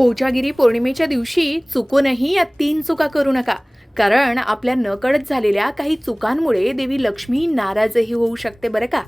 कोजागिरी पौर्णिमेच्या दिवशी चुकूनही या तीन चुका करू नका. कारण आपल्या नकळत झालेल्या काही चुकांमुळे देवी लक्ष्मी नाराजही होऊ शकते बरं का?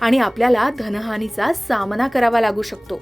आणि आपल्याला धनहानीचा सामना करावा लागू शकतो.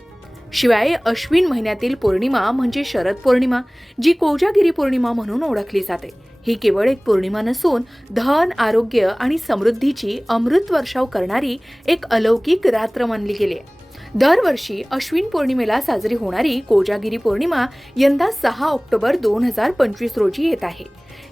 शिवाय अश्विन महिन्यातील पौर्णिमा म्हणजे शरद पौर्णिमा जी कोजागिरी पौर्णिमा म्हणून ओळखली जाते. ही केवळ एक पौर्णिमा नसून धन आरोग्य आणि समृद्धीची अमृत वर्षाव करणारी एक अलौकिक रात्र मानली गेली आहे. दरवर्षी अश्विन पौर्णिमेला साजरी होणारी कोजागिरी पौर्णिमा यंदा सहा ऑक्टोबर दोन हजार पंचवीस रोजी येत आहे.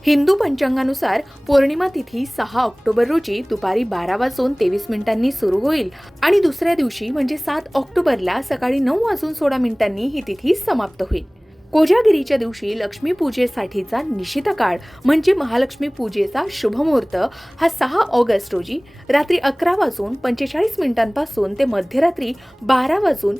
हिंदू पंचांगानुसार पौर्णिमा तिथी सहा ऑक्टोबर रोजी दुपारी बारा वाजून तेवीस मिनिटांनी सुरू होईल आणि दुसऱ्या दिवशी म्हणजे सात ऑक्टोबरला सकाळी नऊ वाजून सोळा मिनिटांनी ही तिथी समाप्त होईल. कोजागिरीच्या दिवशी लक्ष्मी पूजेसाठीचा निशित काळ म्हणजे महालक्ष्मी पूजेचा शुभमुहूर्त हा सहा ऑगस्ट रोजी रात्री अकरा वाजून पंचेचाळीस मिनिटांपासून ते मध्यरात्री बारा वाजून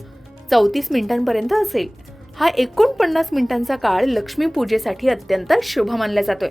चौतीस मिनिटांपर्यंत असेल. हा एकोणपन्नास मिनिटांचा काळ लक्ष्मी पूजेसाठी अत्यंत शुभ मानला जातोय.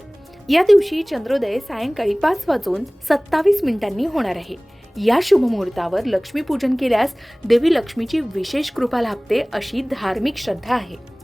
या दिवशी चंद्रोदय सायंकाळी पाच वाजून सत्तावीस मिनिटांनी होणार आहे. या शुभमुहूर्तावर लक्ष्मीपूजन केल्यास देवी लक्ष्मीची विशेष कृपा लाभते अशी धार्मिक श्रद्धा आहे.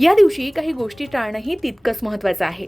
या दिवशी काही गोष्टी टाळणंही तितकंच महत्त्वाचं आहे.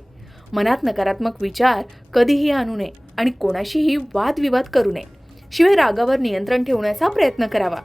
मनात नकारात्मक विचार कधीही आणू नये आणि कोणाशीही वादविवाद करू नये. शिवाय रागावर नियंत्रण ठेवण्याचा प्रयत्न करावा.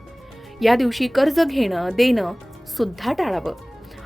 या दिवशी कर्ज घेणं देणं सुद्धा टाळावं.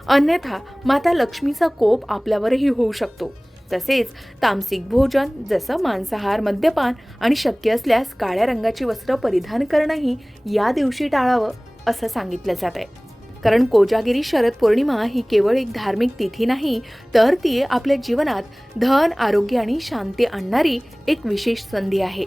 अन्यथा माता लक्ष्मीचा कोप आपल्यावरही होऊ शकतो. तसेच तामसिक भोजन जसं मांसाहार मद्यपान आणि शक्य असल्यास काळ्या रंगाची वस्त्र परिधान करणंही या दिवशी टाळावं असं सांगितलं जात आहे कारण कोजागिरी शरद पौर्णिमा ही केवळ एक धार्मिक तिथी नाही तर ती आपल्या जीवनात धन आरोग्य आणि शांती आणणारी एक विशेष संधी आहे.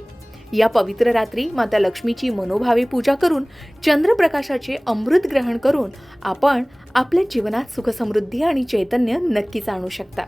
या पवित्र रात्री माता लक्ष्मीची मनोभावे पूजा करून चंद्रप्रकाशाचे अमृत ग्रहण करून आपण आपल्या जीवनात सुखसमृद्धी आणि चैतन्य नक्कीच आणू शकता.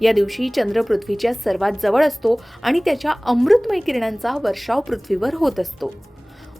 या दिवशी चंद्र पृथ्वीच्या सर्वात जवळ असतो आणि त्याच्या अमृतमय किरणांचा वर्षाव पृथ्वीवर होत असतो.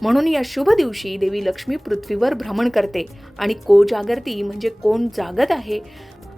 म्हणून या शुभ दिवशी देवी लक्ष्मी पृथ्वीवर भ्रमण करते. आणि को जागरती म्हणजे कोण जागत आहे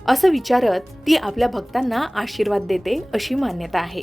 असं विचारत ती आपल्या भक्तांना आशीर्वाद देते अशी मान्यता आहे.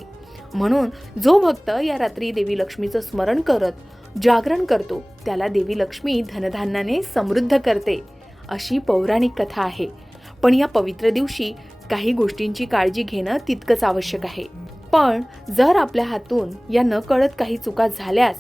म्हणून जो भक्त या रात्री देवी लक्ष्मीचं स्मरण करत जागरण करतो त्याला देवी लक्ष्मी धनधान्याने समृद्ध करते अशी पौराणिक कथा आहे. पण या पवित्र दिवशी काही गोष्टींची काळजी घेणं तितकंच आवश्यक आहे. पण जर आपल्या हातून या न कळत काही चुका झाल्यास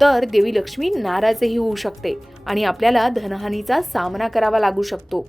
तर देवी लक्ष्मी नाराजही होऊ शकते आणि आपल्याला धनहानीचा सामना करावा लागू शकतो.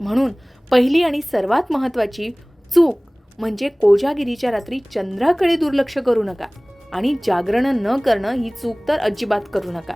म्हणून पहिली आणि सर्वात महत्त्वाची चूक म्हणजे कोजागिरीच्या रात्री चंद्राकडे दुर्लक्ष करू नका आणि जागरण न करणं ही चूक तर अजिबात करू नका.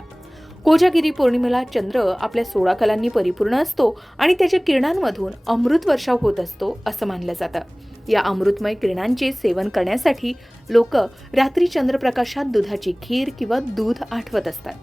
कोजागिरी पौर्णिमेला चंद्र आपल्या सोळा कलांनी परिपूर्ण असतो आणि त्याच्या किरणांमधून अमृत वर्षाव होत असतो असं मानलं जातं. या अमृतमय किरणांचे सेवन करण्यासाठी लोक रात्री चंद्रप्रकाशात दुधाची खीर किंवा दूध आठवत असतात.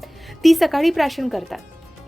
ती सकाळी प्राशन करतात.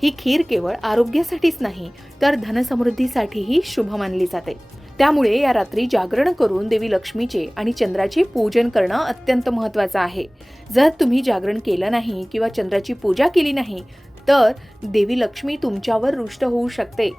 ही खीर केवळ आरोग्यासाठीच नाही तर धनसमृद्धीसाठीही शुभ मानली जाते. त्यामुळे या रात्री जागरण करून देवी लक्ष्मीचे आणि चंद्राचे पूजन करणं अत्यंत महत्त्वाचं आहे. जर तुम्ही जागरण केलं नाही किंवा चंद्राची पूजा केली नाही तर देवी लक्ष्मी तुमच्यावर रुष्ट होऊ शकते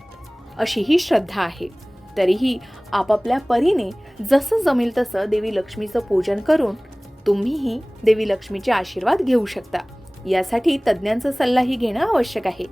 अशी ही श्रद्धा आहे. तरीही आपापल्या परीने जसं जमेल तसं देवी लक्ष्मीचं पूजन करून तुम्हीही देवी लक्ष्मीचे आशीर्वाद घेऊ शकता. यासाठी तज्ज्ञांचा सल्लाही घेणं आवश्यक आहे.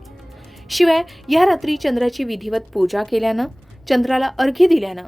शिवाय या रात्री चंद्राची विधिवत पूजा केल्यानं चंद्राला अर्घ्य दिल्यानं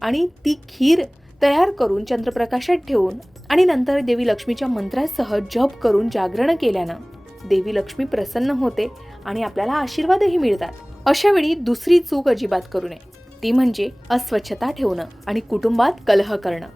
आणि ती खीर तयार करून चंद्रप्रकाशात ठेवून आणि नंतर देवी लक्ष्मीच्या मंत्रासह जप करून जागरण केल्यानं देवी लक्ष्मी प्रसन्न होते आणि आपल्याला आशीर्वादही मिळतात. अशा वेळी दुसरी चूक अजिबात करू नये. ती म्हणजे अस्वच्छता ठेवणं आणि कुटुंबात कलह करणं.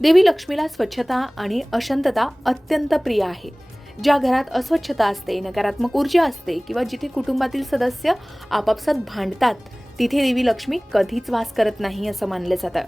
देवी लक्ष्मीला स्वच्छता आणि अशांतता अत्यंत प्रिय आहे. ज्या घरात अस्वच्छता असते नकारात्मक ऊर्जा असते किंवा जिथे कुटुंबातील सदस्य आपापसात भांडतात तिथे देवी लक्ष्मी कधीच वास करत नाही असं मानलं जातं.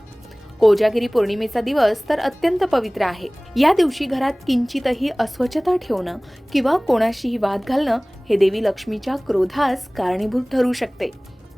कोजागिरी पौर्णिमेचा दिवस तर अत्यंत पवित्र आहे. या दिवशी घरात किंचितही अस्वच्छता ठेवणं किंवा कोणाशीही वाद घालणं हे देवी लक्ष्मीच्या क्रोधास कारणीभूत ठरू शकते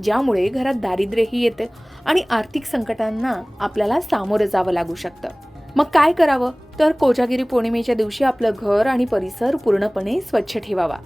ज्यामुळे घरात दारिद्र्यही येते आणि आर्थिक संकटांना आपल्याला सामोरं जावं लागू शकतं. मग काय करावं? तर कोजागिरी पौर्णिमेच्या दिवशी आपलं घर आणि परिसर पूर्णपणे स्वच्छ ठेवावा.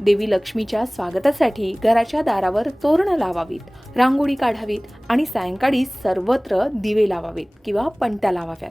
देवी लक्ष्मीच्या स्वागतासाठी घराच्या दारावर तोरणं लावावीत रांगोळी काढावीत आणि सायंकाळी सर्वत्र दिवे लावावेत किंवा पणत्या लावाव्यात.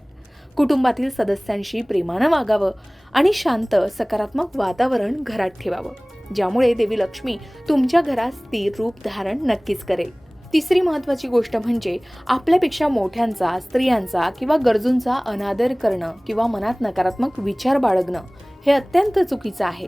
कुटुंबातील सदस्यांशी प्रेमानं वागावं आणि शांत सकारात्मक वातावरण घरात ठेवावं. ज्यामुळे देवी लक्ष्मी तुमच्या घरात स्थिर रूप धारण नक्कीच करेल. तिसरी महत्त्वाची गोष्ट म्हणजे आपल्यापेक्षा मोठ्यांचा स्त्रियांचा किंवा गरजूंचा अनादर करणं किंवा मनात नकारात्मक विचार बाळगणं हे अत्यंत चुकीचं आहे.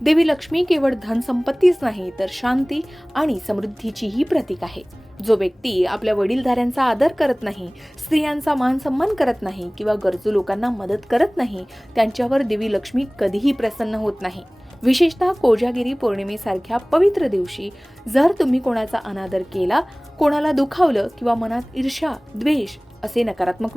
देवी लक्ष्मी केवळ धनसंपत्तीच नाही तर शांती आणि समृद्धीचीही प्रतीक आहे. जो व्यक्ती आपल्या वडीलधाऱ्यांचा आदर करत नाही स्त्रियांचा मान सन्मान करत नाही किंवा गरजू लोकांना मदत करत नाही त्यांच्यावर देवी लक्ष्मी कधीही प्रसन्न होत नाही. विशेषतः कोजागिरी पौर्णिमेसारख्या पवित्र दिवशी जर तुम्ही कोणाचा अनादर केला कोणाला दुखावलं किंवा मनात ईर्ष्या द्वेष असे नकारात्मक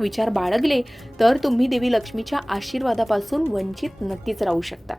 विचार बाळगले तर तुम्ही देवी लक्ष्मीच्या आशीर्वादापासून वंचित नक्कीच राहू शकता.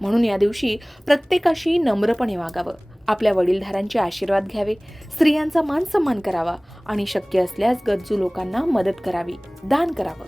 म्हणून या दिवशी प्रत्येकाशी नम्रपणे वागावं. आपल्या वडीलधारांचे आशीर्वाद घ्यावे स्त्रियांचा मान सन्मान करावा आणि शक्य असल्यास गरजू लोकांना मदत करावी दान करावं.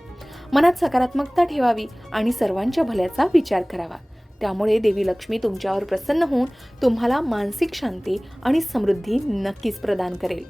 मनात सकारात्मकता ठेवावी आणि सर्वांच्या भल्याचा विचार करावा. त्यामुळे देवी लक्ष्मी तुमच्यावर प्रसन्न होऊन तुम्हाला मानसिक शांती आणि समृद्धी नक्कीच प्रदान करेल.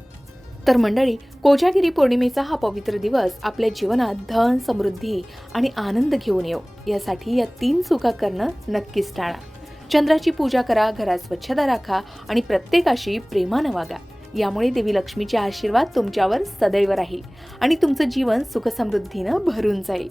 तर मंडळी कोजागिरी पौर्णिमेचा हा पवित्र दिवस आपल्या जीवनात धन समृद्धी आणि आनंद घेऊन येऊ यासाठी या तीन चुका करणं नक्कीच टाळा. चंद्राची पूजा करा घरात स्वच्छता राखा आणि प्रत्येकाशी प्रेमानं वागा. यामुळे देवी लक्ष्मीचे आशीर्वाद तुमच्यावर सदैव राहील आणि तुमचं जीवन सुखसमृद्धीनं भरून जाईल.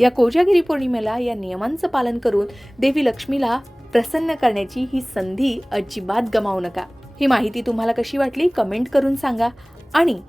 या कोजागिरी पौर्णिमेला या नियमांचं पालन करून देवी लक्ष्मीला प्रसन्न करण्याची ही संधी अजिबात गमावू नका. ही माहिती तुम्हाला कशी वाटली कमेंट करून सांगा. आणि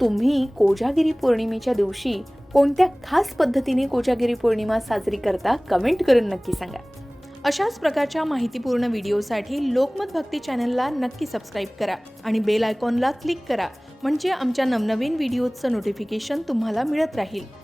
तुम्ही कोजागिरी पौर्णिमेच्या दिवशी कोणत्या खास पद्धतीने कोजागिरी पौर्णिमा साजरी करता कमेंट करून नक्की सांगा. अशाच प्रकारच्या माहितीपूर्ण व्हिडिओसाठी लोकमत भक्ती चॅनलला नक्की सबस्क्राईब करा आणि बेल आयकॉनला क्लिक करा. म्हणजे आमच्या नवनवीन व्हिडिओचं नोटिफिकेशन तुम्हाला मिळत राहील.